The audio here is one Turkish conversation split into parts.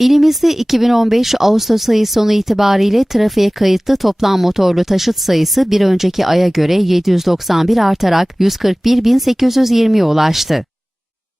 İlimizde 2015 Ağustos ayı sonu itibariyle trafiğe kayıtlı toplam motorlu taşıt sayısı bir önceki aya göre 791 artarak 141.820'ye ulaştı.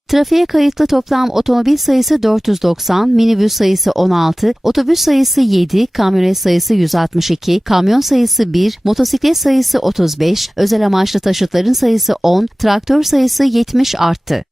Trafiğe kayıtlı toplam otomobil sayısı 490, minibüs sayısı 16, otobüs sayısı 7, kamyonet sayısı 162, kamyon sayısı 1, motosiklet sayısı 35, özel amaçlı taşıtların sayısı 10, traktör sayısı 70 arttı.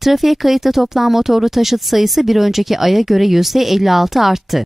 Trafiğe kayıtlı toplam motorlu taşıt sayısı bir önceki aya göre %56 arttı.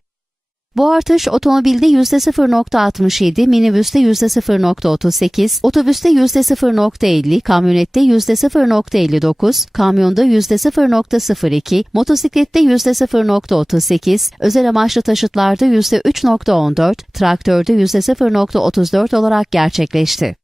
Bu artış otomobilde %0.67, minibüste %0.38, otobüste %0.50, kamyonette %0.59, kamyonda %0.02, motosiklette %0.38, özel amaçlı taşıtlarda %3.14, traktörde %0.34 olarak gerçekleşti.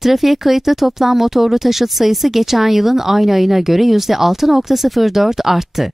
Trafiğe kayıtlı toplam motorlu taşıt sayısı geçen yılın aynı ayına göre %6.04 arttı.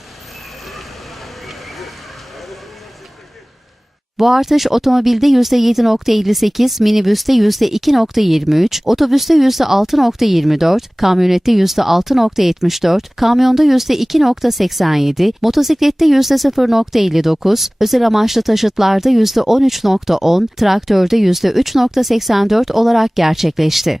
Bu artış otomobilde %7.58, minibüste %2.23, otobüste %6.24, kamyonette %6.74, kamyonda %2.87, motosiklette %0.59, özel amaçlı taşıtlarda %13.10, traktörde %3.84 olarak gerçekleşti.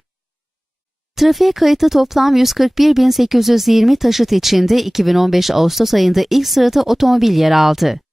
Trafiğe kayıtlı toplam 141.820 taşıt içinde 2015 Ağustos ayında ilk sırada otomobil yer aldı.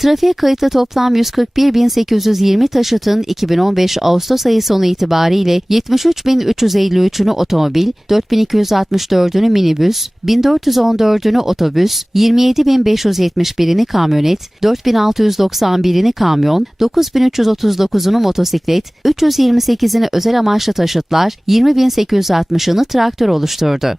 Trafiğe kayıtlı toplam 141.820 taşıtın 2015 Ağustos ayı sonu itibariyle 73.353'ünü otomobil, 4.264'ünü minibüs, 1.414'ünü otobüs, 27.571'ini kamyonet, 4.691'ini kamyon, 9.339'unu motosiklet, 328'ini özel amaçlı taşıtlar, 20.860'ını traktör oluşturdu.